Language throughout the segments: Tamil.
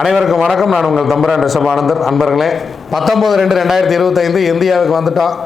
அனைவருக்கும் வணக்கம். நான் உங்கள் தம்புரான் ரிஷபானந்தர். அன்பர்களே பத்தொம்போது ரெண்டு ரெண்டாயிரத்தி இருபத்தைந்து இந்தியாவுக்கு வந்துட்டோம்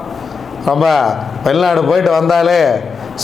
ரொம்ப வெளிநாடு போயிட்டு வந்தாலே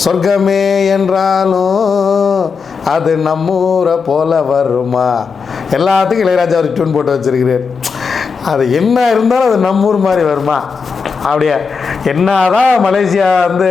சொர்க்கமே என்றாலும் அது நம்மூரை போல வருமா? எல்லாத்துக்கும் இளையராஜா ஒரு டியூன் போட்டு வச்சிருக்கிறார். அது என்ன இருந்தாலும் அது நம்மூர் மாதிரி வருமா? அப்படியே? என்னதான் மலேசியா வந்து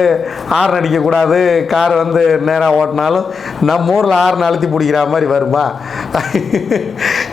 ஹார்ன் அடிக்கக்கூடாது கார் வந்து நேராக ஓட்டினாலும் நம்ம ஊரில் ஆர்ன் அழுத்தி பிடிக்கிற மாதிரி வருமா?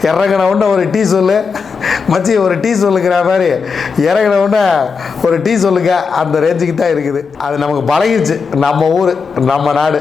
இறங்கின ஒரு டீ சொல்லு. மச்சி ஒரு டீ சொல்லுங்கிற மாதிரி இறங்கின ஒரு டீ சொல்லுங்க. அந்த ரேஞ்சுக்கு தான் இருக்குது. அது நமக்கு பழகிடுச்சு. நம்ம ஊர் நம்ம நாடு.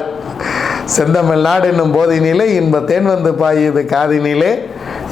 செந்தமிழ் நாடு என்னும் போதினிலே இன்ப தேன் வந்து பாயுது காதினிலே.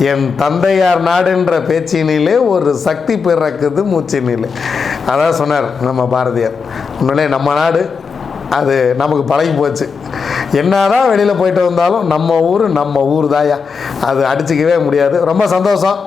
என் தந்தையார் நாடுன்ற பேச்சினிலே ஒரு சக்தி பிறக்குது மூச்சினிலே. அதான் சொன்னார் நம்ம பாரதியார். உண்மையிலே நம்ம நாடு அது நமக்கு பழகி போச்சு. என்னதான் வெளியில் போயிட்டு வந்தாலும் நம்ம ஊர் நம்ம ஊர் தாயா அது அடிச்சுக்கவே முடியாது. ரொம்ப சந்தோஷம்.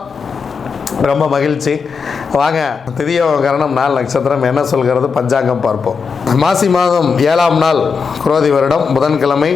ரொம்ப மகிழ்ச்சி. வாங்க திதியோ கரணம் நாள் நட்சத்திரம். என்ன சொல்கிறது? பஞ்சாங்கம் பார்ப்போம். மாசி மாதம் ஏழாம் நாள் குரோதி வருடம் புதன்கிழமை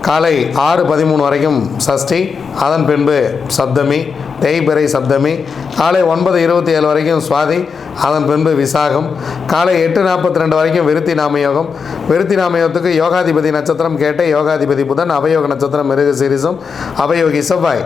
காலை ஆறு பதிமூணு வரைக்கும் சஷ்டி அதன் பின்பு சப்தமி தேய்பிறை சப்தமி காலை ஒன்பது இருபத்தி ஏழு வரைக்கும் சுவாதி அதன் பின்பு விசாகம். காலை எட்டு நாற்பத்தி ரெண்டு வரைக்கும் விருத்தி நாமயோகம். விருத்தி நாமயோகத்துக்கு யோகாதிபதி நட்சத்திரம் கேட்ட யோகாதிபதி புதன் அவயோக நட்சத்திரம் மிருக சிறிசும் அவயோகி செவ்வாய்.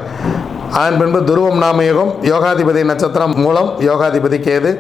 அதன் பின்பு துருவம் நாமயோகம் யோகாதிபதி நட்சத்திரம் மூலம் யோகாதிபதி கேது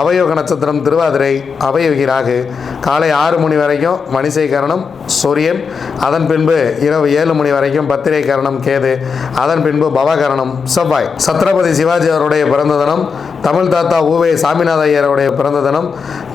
அவயோக நட்சத்திரம் திருவாதிரை அவயோகி ராகு. காலை ஆறு மணி வரைக்கும் மணிசை கரணம் சூரியன். அதன் பின்பு இரவு ஏழு மணி வரைக்கும் பத்திரை கரணம் கேது. அதன் பின்பு பவகரணம் செவ்வாய். சத்ரபதி சிவாஜி அவருடைய பிறந்த தினம் தமிழ் தாத்தா ஊவே சாமிநாத ஐயருடைய பிறந்த தினம்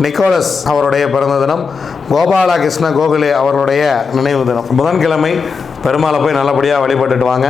நிக்கோலஸ் அவருடைய பிறந்த தினம் கோபாலகிருஷ்ண கோகுலே அவர்களுடைய நினைவு தினம். புதன்கிழமை பெருமாளை போய் நல்லபடியாக வழிபட்டுட்டு வாங்க.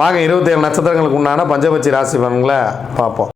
வாங்க இருபத்தி ஏழு நட்சத்திரங்களுக்கு உண்டான பஞ்சபட்சி ராசி பலன்களை பார்ப்போம்.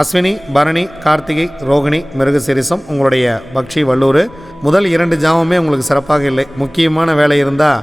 அஸ்வினி பரணி கார்த்திகை ரோகிணி மிருகசிரிசம் உங்களுடைய பக்ஷி வல்லூர் முதல் இரண்டு ஜாமமே உங்களுக்கு சிறப்பாக இல்லை. முக்கியமான வேலை இருந்தால்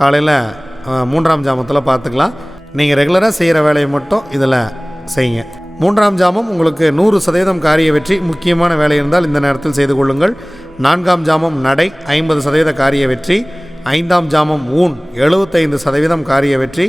காலையில் மூன்றாம் ஜாமத்தில் பார்த்துக்கலாம். நீங்கள் ரெகுலராக செய்கிற வேலையை மட்டும் இதில் செய்யுங்க. மூன்றாம் ஜாமம் உங்களுக்கு நூறு சதவீதம் காரிய வெற்றி முக்கியமான வேலை இருந்தால் இந்த நேரத்தில் செய்து கொள்ளுங்கள். நான்காம் ஜாமம் நடை ஐம்பது சதவீத காரிய வெற்றி. ஐந்தாம் ஜாமம் ஊன் எழுபத்தைந்து சதவீதம் காரிய வெற்றி.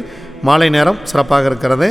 மாலை நேரம் சிறப்பாக இருக்கிறது.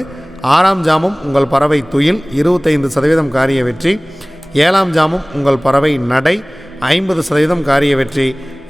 ஆறாம் ஜாமம் உங்கள் பறவை துயில் இருபத்தைந்து சதவீதம் காரிய வெற்றி. ஏழாம் ஜாமம் உங்கள் பறவை நடை ஐம்பது சதவீதம் காரிய வெற்றி.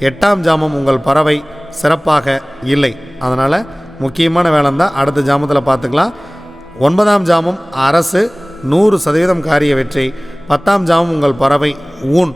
எட்டாம் ஜாமம் உங்கள் பறவை சிறப்பாக இல்லை. அதனால் முக்கியமான வேலை தான் அடுத்த ஜாமத்தில் பார்த்துக்கலாம். ஒன்பதாம் ஜாமம் அரசு நூறு சதவீதம் காரிய வெற்றி பத்தாம் ஜாமம் உங்கள் பறவை ஊன்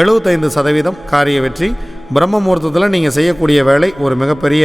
எழுபத்தைந்து சதவீதம் காரிய வெற்றி. பிரம்ம முகூர்த்தத்தில் நீங்கள் செய்யக்கூடிய வேலை ஒரு மிகப்பெரிய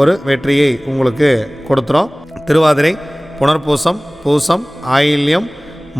ஒரு வெற்றியை உங்களுக்கு கொடுத்துரும். திருவாதிரை புனர்பூசம் பூசம் ஆயில்யம்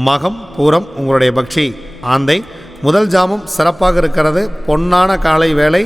மகம் பூரம் உங்களுடைய பக்ஷி ஆந்தை. முதல் ஜாமம் சிறப்பாக இருக்கிறது பொன்னான காலை வேலை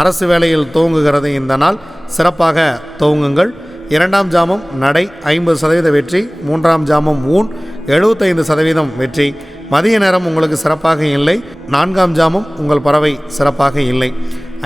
அரசு வேலையில் துவங்குகிறது. இந்த நாள் சிறப்பாக துவங்குங்கள். இரண்டாம் ஜாமம் நடை ஐம்பது சதவீத வெற்றி மூன்றாம் ஜாமம் ஊன் எழுபத்தைந்து சதவீதம் வெற்றி. மதிய நேரம் உங்களுக்கு சிறப்பாக இல்லை. நான்காம் ஜாமம் உங்கள் பறவை சிறப்பாக இல்லை.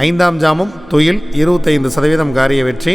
ஐந்தாம் ஜாமம் துயில் இருபத்தைந்து சதவீதம் காரிய வெற்றி.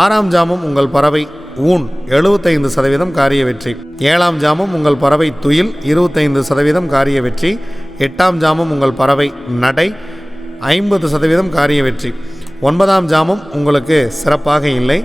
ஆறாம் ஜாமம் உங்கள் பறவை ஊன் எழுபத்தைந்து சதவீதம் காரிய வெற்றி. ஏழாம் ஜாமம் உங்கள் பறவை துயில் இருபத்தைந்து சதவீதம் காரிய வெற்றி. எட்டாம் ஜாமம் உங்கள் பறவை நடை ஐம்பது சதவீதம் காரிய வெற்றி. ஒன்பதாம் ஜாமம் உங்களுக்கு சிறப்பாக இல்லை.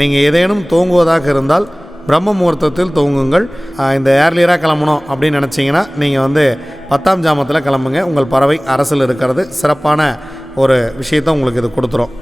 நீங்கள் ஏதேனும் தூங்குவதாக இருந்தால் பிரம்ம முகூர்த்தத்தில் தூங்குங்கள். இந்த ஏர்லியராக கிளம்பணும் அப்படின்னு நினச்சிங்கன்னா நீங்கள் வந்து பத்தாம் ஜாமத்தில் கிளம்புங்க. உங்கள் பறவை அரசில் இருக்கிறது. சிறப்பான ஒரு விஷயத்தை உங்களுக்கு இது கொடுத்துரும்.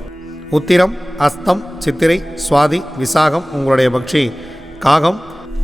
உத்திரம் அஸ்தம் சித்திரை சுவாதி விசாகம் உங்களுடைய பக்ஷி காகம்.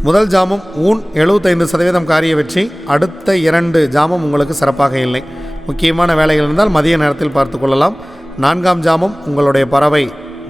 முதல் ஜாமம் ஊன் எழுபத்தைந்து சதவீதம் காரிய வெற்றி. அடுத்த இரண்டு ஜாமம் உங்களுக்கு சிறப்பாக இல்லை. முக்கியமான வேலைகள் இருந்தால் மதிய நேரத்தில் பார்த்து கொள்ளலாம். நான்காம் ஜாமம் உங்களுடைய பறவை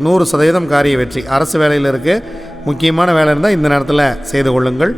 நூறு சதவீதம் காரிய வெற்றி. அரசு வேலையில் இருக்குது முக்கியமான வேலை இருந்தால் இந்த நேரத்தில் செய்து கொள்ளுங்கள்.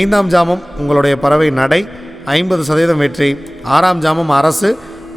ஐந்தாம் ஜாமம் உங்களுடைய பறவை நடை ஐம்பது சதவீதம் வெற்றி. ஆறாம் ஜாமம் அரசு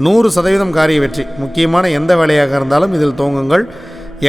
நூறு சதவீதம் காரிய வெற்றி. முக்கியமான எந்த வேலையாக இருந்தாலும் இதில் துவங்குங்கள்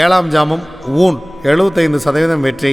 ஏழாம் ஜாமம் ஊன் எழுபத்தைந்து சதவீதம் வெற்றி.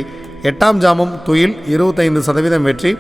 எட்டாம் ஜாமம் துயில் இருபத்தைந்து சதவீதம் வெற்றி.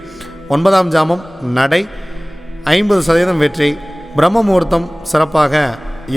ஒன்பதாம் ஜாமம் நடை ஐம்பது சதவீதம் வெற்றி. பிரம்ம முகூர்த்தம் சிறப்பாக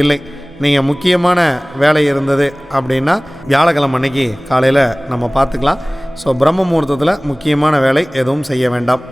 இல்லை. நீங்கள் முக்கியமான வேலை இருந்தது அப்படின்னா வியாழக்கிழமை அன்னைக்கு காலையில் நம்ம பார்த்துக்கலாம். ஸோ பிரம்ம முகூர்த்தத்தில் முக்கியமான வேலை எதுவும் செய்ய வேண்டாம்.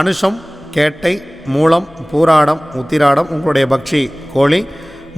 அனுஷம் கேட்டை மூலம் பூராடம் உத்திராடம் உங்களுடைய பக்ஷி கோழி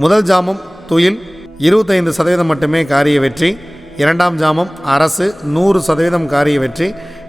முதல் ஜாமம் துயில் இருபத்தைந்து சதவீதம் மட்டுமே காரிய வெற்றி இரண்டாம் ஜாமம் அரசு நூறு சதவீதம் காரிய வெற்றி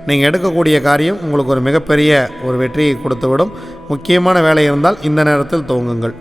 நீங்கள் எடுக்கக்கூடிய காரியம் உங்களுக்கு ஒரு மிகப்பெரிய ஒரு வெற்றியை கொடுத்துவிடும். முக்கியமான வேலை இருந்தால் இந்த நேரத்தில் துவங்குங்கள்.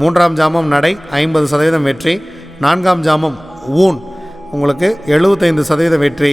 மூன்றாம் ஜாமம் நடை ஐம்பது சதவீதம் வெற்றி. நான்காம் ஜாமம் ஊன் உங்களுக்கு எழுபத்தைந்து சதவீத வெற்றி.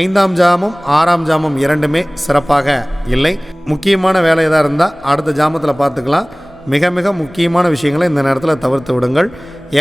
ஐந்தாம் ஜாமம் ஆறாம் ஜாமம் இரண்டுமே சிறப்பாக இல்லை. முக்கியமான வேலை எதாக இருந்தால் அடுத்த ஜாமத்தில் பார்த்துக்கலாம். மிக மிக முக்கியமான விஷயங்களை இந்த நேரத்தில் தவிர்த்து விடுங்கள்.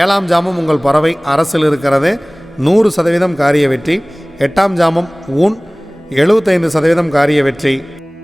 ஏழாம் ஜாமம் உங்கள் பறவை அரசில் இருக்கிறது. நூறு சதவீதம் காரிய வெற்றி. எட்டாம் ஜாமம் ஊன் எழுபத்தைந்து சதவீதம் காரிய வெற்றி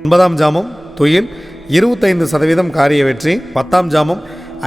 ஒன்பதாம் ஜாமம் துயில் இருபத்தைந்து சதவீதம் காரிய வெற்றி பத்தாம் ஜாமம்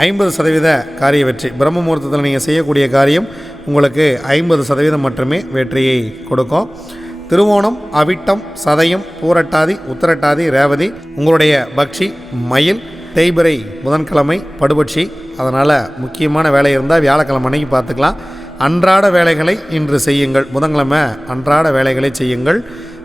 ஐம்பது சதவீத காரிய வெற்றி. பிரம்ம முகூர்த்தத்தில் நீங்கள் செய்யக்கூடிய காரியம் உங்களுக்கு ஐம்பது சதவீதம் மட்டுமே வெற்றியை கொடுக்கும். திருவோணம் அவிட்டம் சதயம் பூரட்டாதி உத்தரட்டாதி ரேவதி உங்களுடைய பக்ஷி மயில் தேய்பிரை புதன்கிழமை படுபட்சி. அதனால் முக்கியமான வேலை இருந்தால் வியாழக்கிழமை அன்னைக்கு பார்த்துக்கலாம். அன்றாட வேலைகளை இன்று செய்யுங்கள். புதன்கிழமை அன்றாட வேலைகளை செய்யுங்கள்.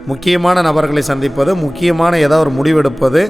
முக்கியமான நபர்களை சந்திப்பது முக்கியமான ஏதாவது ஒரு முடிவெடுப்பது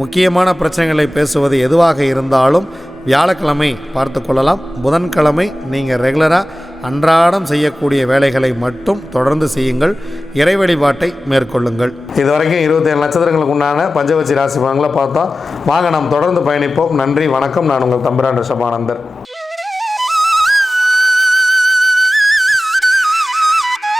முக்கியமான பிரச்சனைகளை பேசுவது எதுவாக இருந்தாலும் வியாழக்கிழமை பார்த்து கொள்ளலாம். புதன்கிழமை நீங்கள் ரெகுலராக அன்றாடம் செய்யக்கூடிய வேலைகளை மட்டும் தொடர்ந்து செய்யுங்கள். இறை வழிபாட்டை மேற்கொள்ளுங்கள். இதுவரைக்கும் இருபத்தேழு நட்சத்திரங்களுக்கு உண்டான பஞ்சவச்சி ராசி பலன்களை பார்த்தோம் வாங்க நாம் தொடர்ந்து பயணிப்போம். நன்றி வணக்கம். நான் உங்கள் தம்பிரான் ரிஷபானந்தர்.